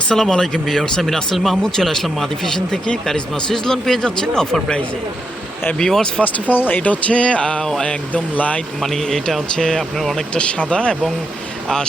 আসসালামু আলাইকুম বিয়ার্স আমি রাসেল মাহমুদ, চলে আসলাম মাদি ফ্যাশন থেকে। কারিজমা সুইস লোন পেয়ে যাচ্ছেন অফার প্রাইসে। ভিওয়ার্স ফার্স্ট অফ অল এটা হচ্ছে একদম লাইট মানে এটা হচ্ছে আপনার অনেকটা সাদা এবং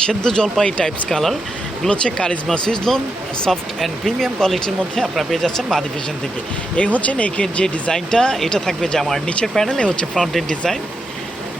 সেদ্ধ জলপাই টাইপস কালার এগুলো হচ্ছে Karizma Swiss lawn soft and premium কোয়ালিটির মধ্যে আপনারা পেয়ে যাচ্ছেন মাদি ফ্যাশন থেকে। এই হচ্ছে নেকের যে ডিজাইনটা এটা থাকবে জামার নিচের প্যানেলে হচ্ছে ফ্রন্টের ডিজাইন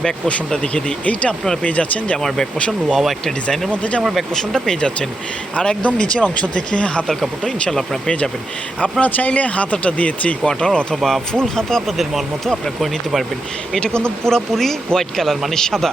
ব্যাক পোষণটা দেখিয়ে দিই। এইটা আপনারা পেয়ে যাচ্ছেন যে আমার ব্যাক পোষণ ওয়াও একটা ডিজাইনের মধ্যে যে আমার ব্যাক পোষণটা পেয়ে যাচ্ছেন। আর একদম নিচের অংশ থেকে হাতার কাপড়টা ইনশাল্লাহ আপনারা পেয়ে যাবেন। আপনারা চাইলে হাতাটা দিয়ে থ্রি কোয়ার্টার অথবা ফুল হাতা আপনাদের মন মতো আপনারা করে নিতে পারবেন। এটা কিন্তু পুরোপুরি হোয়াইট কালার মানে সাদা।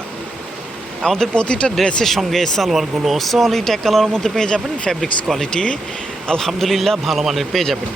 আমাদের প্রতিটা ড্রেসের সঙ্গে সালোয়ারগুলো সলিড এক কালারের মধ্যে পেয়ে যাবেন ফ্যাব্রিক্স কোয়ালিটি আলহামদুলিল্লাহ ভালো মানের পেয়ে যাবেন।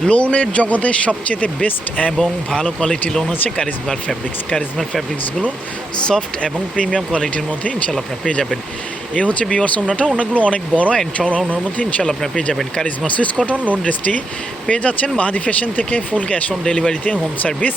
লোনের জগতে সবচেয়ে বেস্ট এবং ভালো কোয়ালিটি লোন হচ্ছে কারিজমার ফ্যাব্রিক্স কারিজমার ফ্যাব্রিক্সগুলো সফট এবং প্রিমিয়াম কোয়ালিটির মধ্যে ইনশাল্লাহ আপনারা পেয়ে যাবেন। এ হচ্ছে বিওয়ার্স ওনাটা ওনাগুলো অনেক বড় অ্যান্ড চড়া ওনার মধ্যে ইনশাল্লাহ আপনারা পেয়ে যাবেন। কারিজমা সুইস কটন লোন ড্রেসটি পেয়ে যাচ্ছেন মাহাদি ফ্যাশন থেকে ফুল ক্যাশ অন ডেলিভারিতে হোম সার্ভিস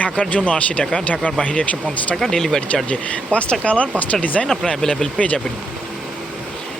ঢাকার জন্য আশি টাকা, ঢাকার বাইরে একশো পঞ্চাশ টাকা ডেলিভারি চার্জে পাঁচটা কালার পাঁচটা ডিজাইন আপনারা অ্যাভেলেবেল পেয়ে যাবেন।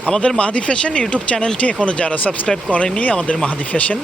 আমাদের মাহাদি ফ্যাশন ইউটিউব চ্যানেলটি এখনও যারা সাবস্ক্রাইব করেনি, আমাদের মাহাদি ফ্যাশন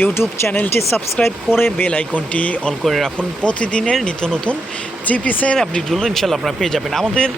ইউটিউব চ্যানেলটি সাবস্ক্রাইব করে বেল আইকনটি অল করে রাখুন। প্রতিদিনের নিত্য নতুন থ্রি পিসের আপডেটগুলো ইনশাল্লাহ আপনারা পেয়ে যাবেন। আমাদের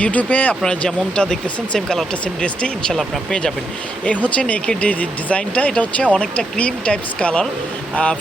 ইউটিউবে আপনারা যেমনটা দেখতেছেন সেম কালারটা সেম ড্রেসটি ইনশাল্লাহ আপনারা পেয়ে যাবেন। এই হচ্ছে নেকের ডিজাইনটা। এটা হচ্ছে অনেকটা ক্রিম টাইপস কালার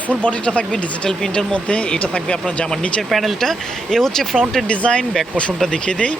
ফুল বডিটা থাকবে ডিজিটাল প্রিন্টের মধ্যে। এটা থাকবে আপনার জামার নিচের প্যানেলটা এ হচ্ছে ফ্রন্টের ডিজাইন ব্যাক পোষণটা দেখিয়ে দেই।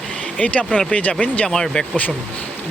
এইটা আপনারা পেয়ে যাবেন জামার ব্যাক পোষণ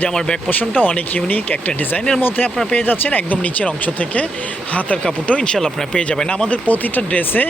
জামার ব্যাক পোষণটা অনেক ইউনিক একটা ডিজাইনের মধ্যে আপনারা পেয়ে যাচ্ছেন, একদম নিচের অংশ থেকে হাতের কাপড়টাও ইনশাল্লাহ আপনারা পেয়ে যাবেন। আমাদের প্রতিটা ড্রেসে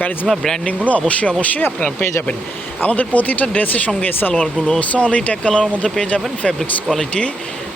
কারিজমা ব্র্যান্ডিংগুলো অবশ্যই অবশ্যই আপনারা পেয়ে যাবেন। আমাদের প্রতিটা ড্রেসের সঙ্গে সালোয়ারগুলো সলিড এক কালারের মধ্যে পেয়ে যাবেন ফ্যাব্রিক্স কোয়ালিটি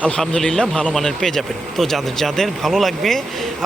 আলহামদুলিল্লাহ ভালো মানের পেয়ে যাবেন। তো যাদের যাদের ভালো লাগবে,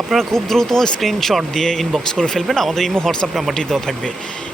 আপনারা খুব দ্রুত স্ক্রিনশট দিয়ে ইনবক্স করে ফেলবেন, আমাদের ইমো হোয়াটসঅ্যাপ নাম্বারটি দেওয়া থাকবে।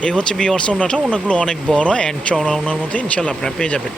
এই হচ্ছে বিওয়ার্স ওনাটা ওনাগুলো অনেক বড় অ্যান্ড চওড়া ওনার মধ্যে ইনশাল্লাহ আপনারা পেয়ে যাবেন।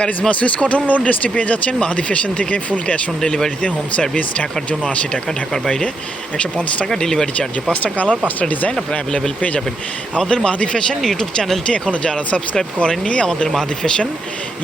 কারিজমা সুইস কটন লোন ড্রেসটি পেয়ে যাচ্ছেন। মাহাদি ফ্যাশন থেকে ফুল ক্যাশ অন ডেলিভারিতে হোম সার্ভিস ঢাকার জন্য আশি টাকা, ঢাকার বাইরে একশো পঞ্চাশ টাকা ডেলিভারি চার্জে পাঁচটা কালার পাঁচটা ডিজাইন আপনারা অ্যাভেলেবেল পেয়ে যাবেন। আমাদের মাহাদি ফ্যাশন ইউটিউব চ্যানেলটি এখনও যারা সাবস্ক্রাইব করেননি, আমাদের মাহাদি ফ্যাশন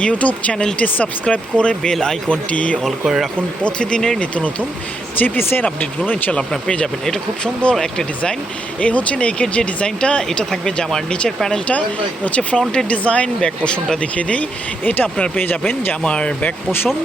ইউটিউব চ্যানেলটি সাবস্ক্রাইব করে বেল আইকনটি অল করে রাখুন। প্রতিদিনের নিত্য নতুন থ্রি পিসের আপডেটগুলো ইনশাল্লাহ আপনারা পেয়ে যাবেন। এটা খুব সুন্দর একটা ডিজাইন এই হচ্ছে নেকের যে ডিজাইনটা এটা থাকবে জামার নিচের প্যানেলটা হচ্ছে ফ্রন্টের ডিজাইন ব্যাক পোষণটা দেখিয়ে দিই। এটা আপনারা পেয়ে যাবেন জামার ব্যাক পোষণ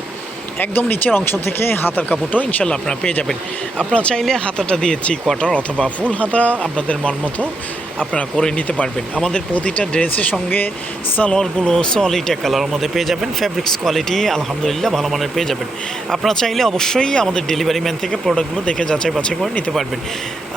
একদম নিচের অংশ থেকে হাতার কাপড়টাও ইনশাল্লাহ আপনারা পেয়ে যাবেন। আপনারা চাইলে হাতাটা দিয়ে থ্রি কোয়ার্টার অথবা ফুল হাতা আপনাদের মন মতো আপনারা করে নিতে পারবেন। আমাদের প্রতিটা ড্রেসের সঙ্গে সালোয়ারগুলো সলিড কালারের মধ্যে পেয়ে যাবেন। ফ্যাব্রিক্স কোয়ালিটি আলহামদুলিল্লাহ ভালো মানের পেয়ে যাবেন। আপনারা চাইলে অবশ্যই আমাদের ডেলিভারি ম্যান থেকে প্রোডাক্টগুলো দেখে যাচাই বাছাই করে নিতে পারবেন।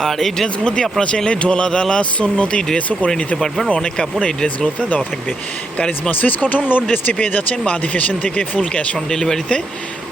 আর এই ড্রেসগুলো দিয়ে আপনারা চাইলে ঢোলা দালা সুন্নতি ড্রেসও করে নিতে পারবেন। অনেক কাপড় এই ড্রেসগুলোতে দেওয়া থাকবে। কারিজমা সুইস কটন লোন ড্রেসটি পেয়ে যাচ্ছেন মাদি ফ্যাশন থেকে ফুল ক্যাশ অন ডেলিভারিতে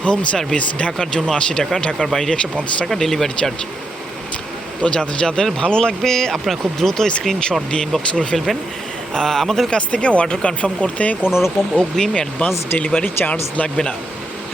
হোম সার্ভিস ঢাকার জন্য আশি টাকা, ঢাকার বাইরে একশো পঞ্চাশ টাকা ডেলিভারি চার্জ তো যাদের যাদের ভালো লাগবে, আপনারা খুব দ্রুত স্ক্রিনশট দিয়ে ইনবক্স করে ফেলবেন। আমাদের কাছ থেকে অর্ডার কনফার্ম করতে কোনো রকম অগ্রিম অ্যাডভান্স ডেলিভারি চার্জ লাগবে না।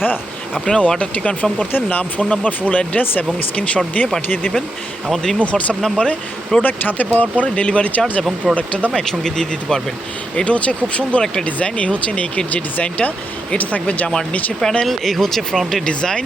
হ্যাঁ আপনারা অর্ডারটি কনফার্ম করতে নাম ফোন নাম্বার ফুল অ্যাড্রেস এবং স্ক্রিনশট দিয়ে পাঠিয়ে দেবেন। আমাদের ইমো হোয়াটসঅ্যাপ নাম্বারে প্রোডাক্ট হাতে পাওয়ার পরে ডেলিভারি চার্জ এবং প্রোডাক্টের দাম একসঙ্গে দিয়ে দিতে পারবেন। এটা হচ্ছে খুব সুন্দর একটা ডিজাইন এই হচ্ছে নেকের যে ডিজাইনটা এটা থাকবে জামার নিচে প্যানেল এই হচ্ছে ফ্রন্টের ডিজাইন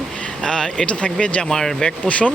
এটা থাকবে জামার ব্যাক পোষণ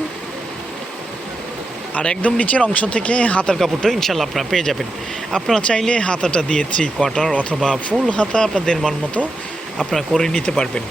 আর একদম নিচের অংশ থেকে হাতার কাপড়টা ইনশাল্লাহ আপনারা পেয়ে যাবেন। আপনারা চাইলে হাতাটা দিয়ে থ্রি কোয়ার্টার অথবা ফুল হাতা আপনাদের মন মতো আপনারা করে নিতে পারবেন।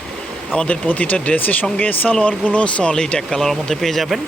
আমাদের প্রতিটা ড্রেসের সঙ্গে সালোয়ারগুলো সলিড এক কালারের মধ্যে পেয়ে যাবেন।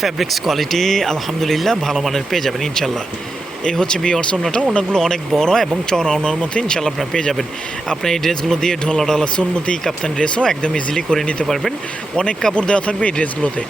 ফ্যাব্রিক্স কোয়ালিটি আলহামদুলিল্লাহ ভালো মানের পেয়ে যাবেন ইনশাল্লাহ এই হচ্ছে বিয়ার্স ওনাটা ওনাগুলো অনেক বড় এবং চড়া ওনার মধ্যে ইনশাল্লাহ আপনারা পেয়ে যাবেন। আপনি এই ড্রেসগুলো দিয়ে ঢোলা ঢালা সুন্নতি, কাপ্তান ড্রেসও একদম ইজিলি করে নিতে পারবেন। অনেক কাপড় দেওয়া থাকবে এই ড্রেসগুলোতে।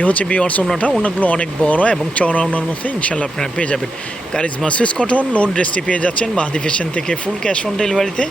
এ হচ্ছে বিওয়ার্স ওনাটা ওনাগুলো অনেক বড় এবং চওড়া ওনার মধ্যে ইনশাল্লাহ আপনারা পেয়ে যাবেন। কারিজমা সুইস কটন লোন ড্রেসটি পেয়ে যাচ্ছেন, মাহাদি ফ্যাশন থেকে ফুল ক্যাশ অন ডেলিভারিতে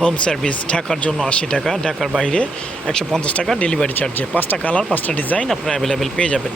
হোম সার্ভিস ঢাকার জন্য আশি টাকা, ঢাকার বাইরে একশো পঞ্চাশ টাকা ডেলিভারি চার্জে পাঁচটা কালার পাঁচটা ডিজাইন আপনারা অ্যাভেলেবেল পেয়ে যাবেন।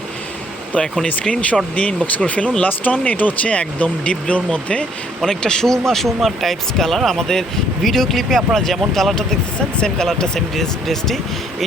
তো এখন স্ক্রিনশট দিয়ে ইনবক্স করে ফেলুন। লাস্ট অন এটা হচ্ছে একদম ডিপ ব্লুর মধ্যে। অনেকটা সুরমা সুরমা টাইপস কালার আমাদের ভিডিও ক্লিপে আপনারা যেমন কালারটা দেখতেছেন সেম কালারটা সেম ড্রেস ড্রেসটি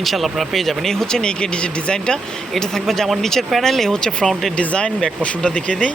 ইনশাল্লাহ আপনারা পেয়ে যাবেন। এই হচ্ছে নেকের যে ডিজাইনটা এটা থাকবে যে আমার নিচের প্যানেল এই হচ্ছে ফ্রন্টের ডিজাইন ব্যাক পোষণটা দেখিয়ে দিই।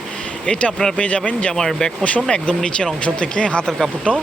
এটা আপনারা পেয়ে যাবেন যে আমার ব্যাক পোষণ একদম নিচের অংশ থেকে হাতের কাপড়টাও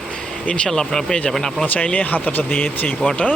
ইনশাল্লাহ আপনারা পেয়ে যাবেন। আপনারা চাইলে হাতাটা দিয়ে থ্রি কোয়ার্টার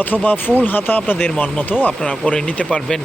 অথবা ফুল হাতা আপনাদের মন মতো আপনারা করে নিতে পারবেন।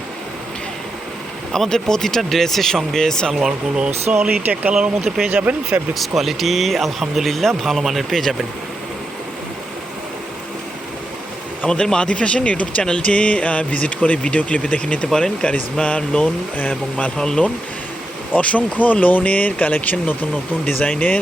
আমাদের প্রতিটা ড্রেসের সঙ্গে সালোয়ারগুলো সলিড এক কালারের মধ্যে পেয়ে যাবেন। ফ্যাব্রিক্স কোয়ালিটি আলহামদুলিল্লাহ ভালো মানের পেয়ে যাবেন। আমাদের মাহাদি ফ্যাশন ইউটিউব চ্যানেলটি ভিজিট করে ভিডিও ক্লিপে দেখে নিতে পারেন। কারিজমা লোন এবং মালহার লোন অসংখ্য লোনের কালেকশন নতুন নতুন ডিজাইনের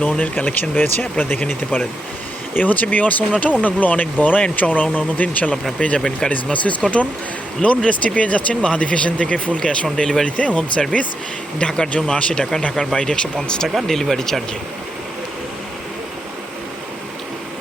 লোনের কালেকশন রয়েছে, আপনারা দেখে নিতে পারেন। এ হচ্ছে বিওয়ার্স ওনাটা ওনাগুলো অনেক বড় অ্যান্ড চওড়া ওনার মধ্যে ইনশাল্লাহ আপনারা পেয়ে যাবেন। কারিজমা সুইস কটন লোন ড্রেসটি পেয়ে যাচ্ছেন মাহাদি ফ্যাশন থেকে ফুল ক্যাশ অন ডেলিভারিতে হোম সার্ভিস ঢাকার জন্য আশি টাকা, ঢাকার বাইরে একশো পঞ্চাশ টাকা ডেলিভারি চার্জে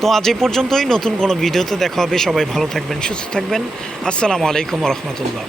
তো আজ এ পর্যন্তই, নতুন কোনো ভিডিওতে দেখা হবে, সবাই ভালো থাকবেন, সুস্থ থাকবেন, আসসালামু আলাইকুম রহমতুল্লাহ।